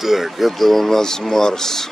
Так, это у нас Марс.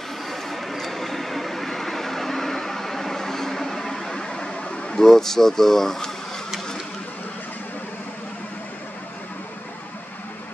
20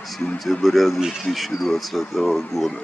сентября 2020 года.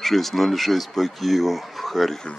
6.06 по Киеву в Харькове.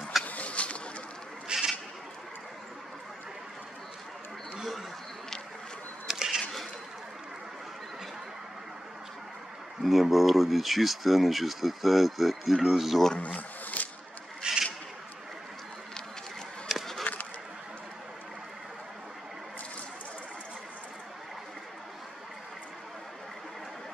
Небо вроде чистое, но чистота это иллюзорная.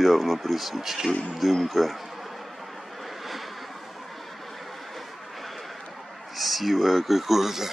явно присутствует дымка. Сивое какое-то.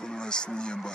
У нас небо.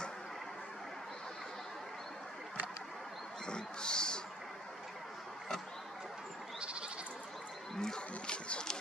Не хочет.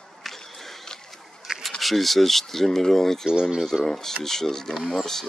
64 миллиона километров сейчас до Марса.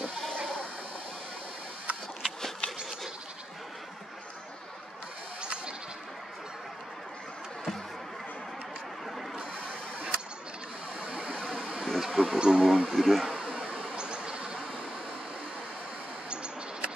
Сейчас попробуем пере...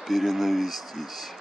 перенавестись.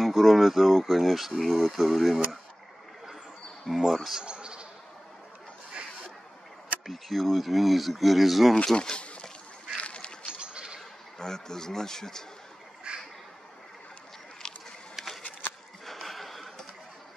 Ну, кроме того, конечно же, в это время Марс пикирует вниз к горизонту. А это значит,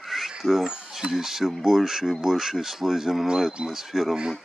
что через все больше и больше слой земной атмосферы мы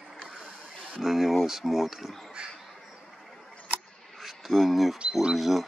на него смотрим. Что не в пользу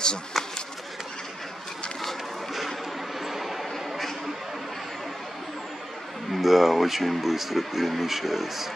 сказывается. Да, очень быстро перемещается.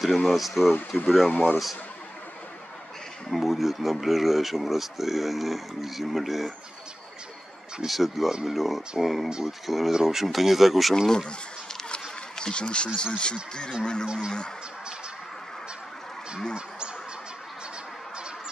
13 октября Марс будет на ближайшем расстоянии к Земле. 62 миллиона, по-моему, будет километров. В общем-то, не так уж и много. Сейчас 64 миллиона. Ну,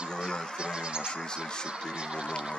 говорят, откровенно 64 миллиона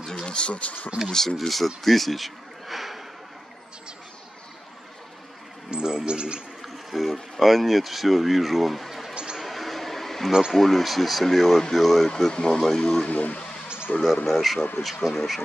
980 тысяч. Да, даже я... А нет, все, вижу он. На полюсе слева белое пятно на южном. Полярная шапочка наша.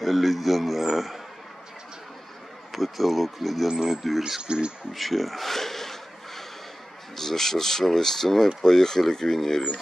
Ледяная. Потолок ледяной, дверь скрипучая. За шершавой стеной поехали к Венере.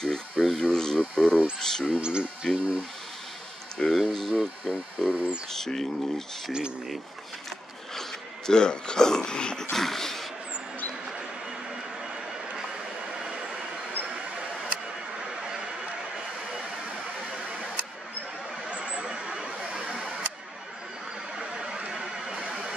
Как пойдешь за порог всюду иней, Эх, за порог синий, синий. Так.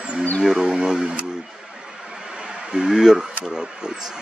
Венера у нас будет вверх карабкаться.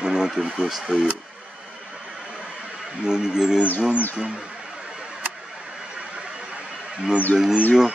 Она только встает над горизонтом. Но до нее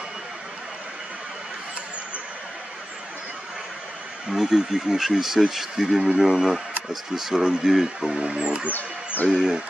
никаких не 64 миллиона, а 149, по-моему, уже. Ай-яй-яй.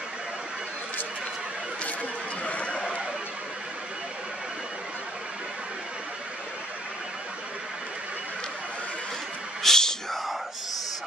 Сейчас.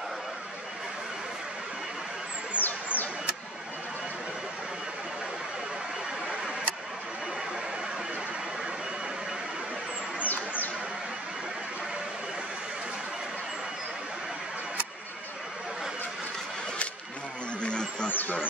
Ну, вот так.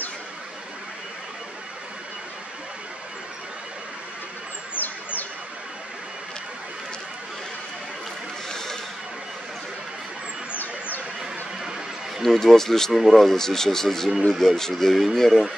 Ну и два с лишним раза сейчас от Земли дальше до Венеры.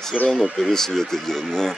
Все равно пересвет идет, да?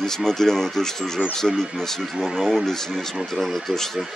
Несмотря на то, что уже абсолютно светло на улице, несмотря на то, что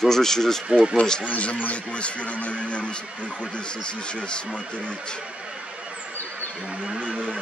тоже через плотность земной атмосферы на Венеру приходится сейчас смотреть. Не менее,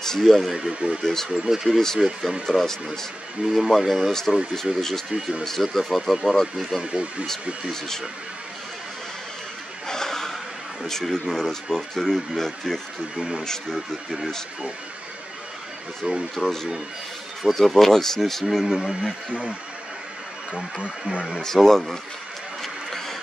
сияние какое-то исходит. Ну, пересвет, контрастность. Минимальная настройки светочувствительности. Это фотоаппарат Nikon Coolpix 5000. Очередной раз повторю для тех, кто думает, что это телескоп. Это ультразум. Фотоаппарат с несменным объективом. Компактный. Ладно.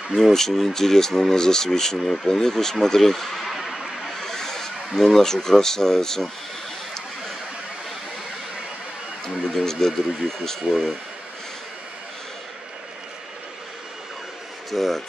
Не очень интересно на засвеченную планету смотреть. На нашу красавицу. Будем ждать других условий. Так.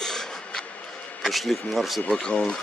Пошли к Марсу, пока он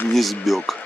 не сбег.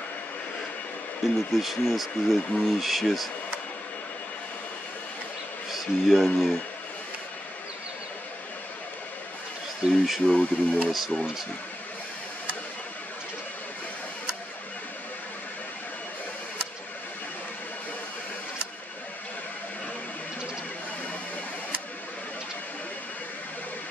Или точнее сказать, не исчез в сиянии встающего утреннего солнца.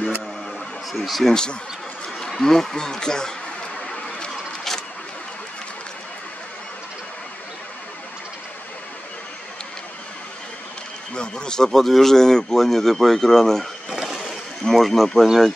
Да, совсем все мутненько. Да, просто по движению планеты по экрану можно понять,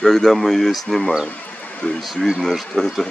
когда мы ее снимаем. То есть видно, что это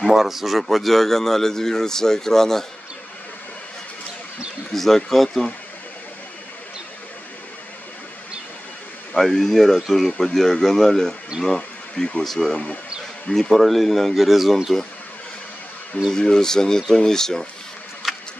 Марс уже по диагонали движется экрана закату. А Венера тоже по диагонали, но к пику своему. Не параллельно горизонту не движется ни то, ни все.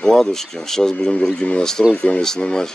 Ладушки. Сейчас будем другими настройками снимать.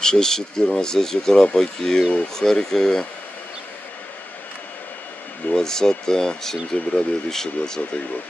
Шесть четырнадцать утра по Киеву, Харькове. 20 сентября 2020 год.